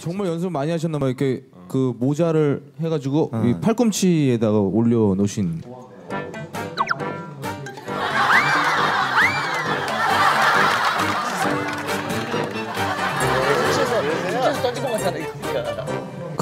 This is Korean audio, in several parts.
정말 연습을 많이 하셨나 봐요. 이렇게 그 모자를 해가지고 이 팔꿈치에다가 올려 놓으신.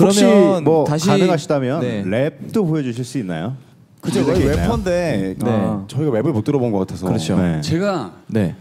혹시 그러면 뭐 다시 가능하시다면 네. 랩도 보여주실 수 있나요? 그죠 저희 래퍼인데 네. 아, 저희가 랩을 못 들어본 것 같아서 그렇죠. 네. 제가 네,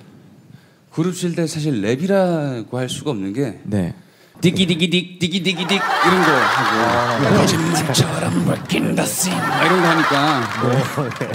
그룹 칠때 사실 랩이라고 할 수가 없는 게 네. 디기디기딕 디기디기딕 이런 거 하고. 거짓말처럼 working the scene 막 이런 거 하니까.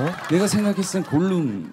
어? 내가 생각했을 땐 골룸.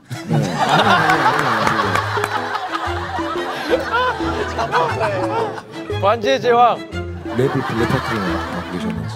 반지의 제왕. 랩을 블랙 파트를 맡고 계셨는지.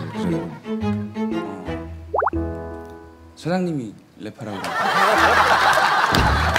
사장님이 랩하라고.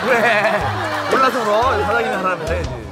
그래. 몰라서 뭐 사장님이 하라면 해야지.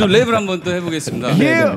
또 랩을 한번 또 해보겠습니다 예.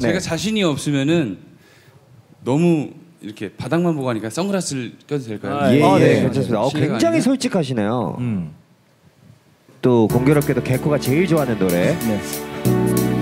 제가 자신이 없으면은 너무 이렇게 바닥만 보고 하니까 선글라스를 껴도 될까요? 예, 아, 네, 예. 괜찮습니다. 어, 굉장히 아니라. 솔직하시네요. 음. 또 공교롭게도 개코가 제일 좋아하는 노래.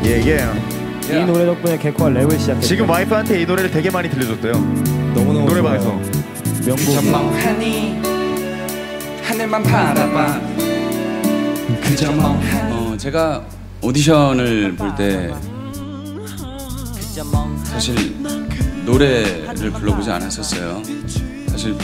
예, 예. 야, 노래 덕분에 개코가 랩을 시작했어요. 지금 와이프한테 이 노래를 되게 많이 들려줬대요. 너무너무 노래방에서. 좋아요. 명곡이. 전멍하니 하늘만 바라봐 그저 멍하니 어, 제가 오디션을 볼 때 사실 노래를 불러보지 않았었어요 사실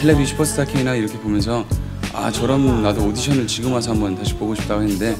텔레비 슈퍼스타 K나 이렇게 보면서 아 저럼 나도 오디션을 지금 와서 한번 다시 보고 싶다고 했는데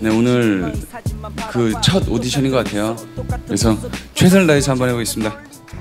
네, 오늘 그 첫 오디션인 것 같아요 그래서 최선을 다해서 한번 해보겠습니다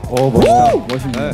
오, 멋있다. 멋있네.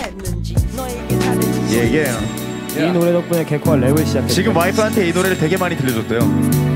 했는지 너에게 잘해주지 예, 예. 이 노래 덕분에 개코가 랩을 시작했어요. 지금 와이프한테 이 노래를 되게 많이 들려줬대요.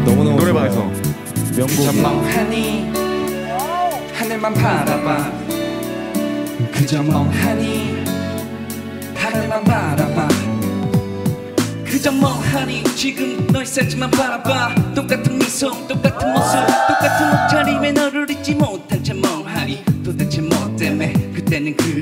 너무너무 노래방에서. 좋아요. 명곡이. 전멍하니 하늘만 바라봐 그저 멍하니 하늘만 바라봐 그저 멍하니 지금 너의 사진만 바라봐 똑같은 미소 똑같은 모습 똑같은 옷차림에 너를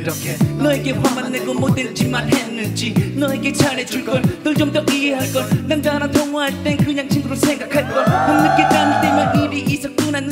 그렇게 너에게 화만 내고 뭐든지 말했는지 너에게 잘해줄 걸 널 좀 더 이해할 걸난 나랑 통화할 땐 그냥 친구로 생각할 걸 밤늦게 잠이 들면 일이 있었구나는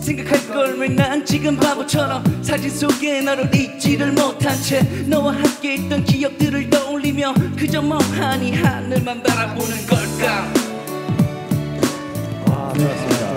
생각할 걸 왜 난 지금 바보처럼 사진 속에 너를 잊지를 못한 채 너와 함께 있던 기억들을 떠올리며 그저 멍하니 하늘만 바라보는 걸까?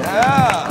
자,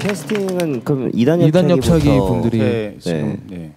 캐스팅은 그럼 이단 이단 옆차기 분들이 네, 지금 네.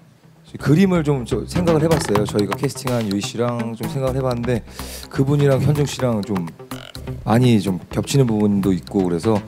그림을 좀 저- 생각을 해봤어요. 저희가 캐스팅한 유희 씨랑 좀 생각을 해봤는데 그분이랑 현중 씨랑 좀 많이 좀 겹치는 부분도 있고 그래서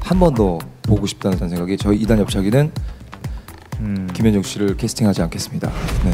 한 번 더 보고 싶다는 생각에 저희 이단 옆차기는 음. 김현중 씨를 캐스팅하지 않겠습니다. 네.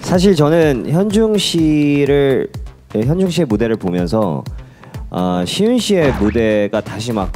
사실 저는 현중 씨를 네, 현중 씨의 무대를 보면서 아, 시윤 씨의 무대가 다시 막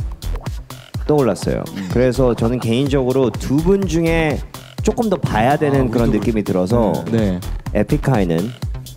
떠올랐어요. 그래서 저는 개인적으로 두 분 중에 조금 더 봐야 되는 그런 느낌이 들어서 네. 에픽하이는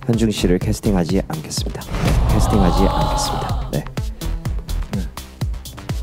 현중 씨를 캐스팅하지 않겠습니다. 캐스팅하지 않겠습니다. 네.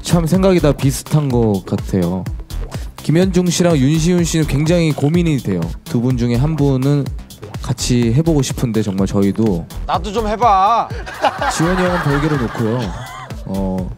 참 생각이 다 비슷한 것 같아요. 김현중 씨랑 윤시윤 씨는 굉장히 고민이 돼요. 두 분 중에 한 분은 같이 해보고 싶은데 정말 저희도 나도 좀 해봐. 지원이 형은 별개로 놓고요. 어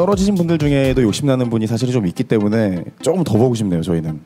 떨어지신 분들 중에도 욕심나는 분이 사실 좀 있기 때문에 조금 더 보고 싶네요 저희는.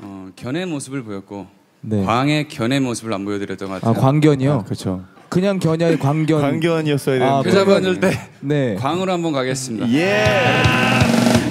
어, 견의 모습을 보였고 네. 광의 견의 모습을 안 보여드렸던 것아 같아요 광견이요. 그렇죠. 그냥 견이 광견. 관견이었어야 되는데. 아, 회사분들 때 네. 광으로 한번 가겠습니다 예.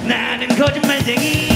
나는 거짓말쟁이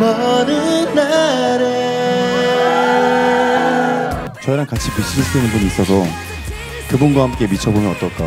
먼 날에 저희랑 같이 미칠 수 있는 분이 있어서 그분과 함께 미쳐보면 어떨까.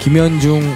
김현중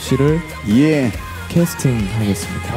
씨를 예. 캐스팅 하겠습니다.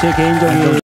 제 개인적인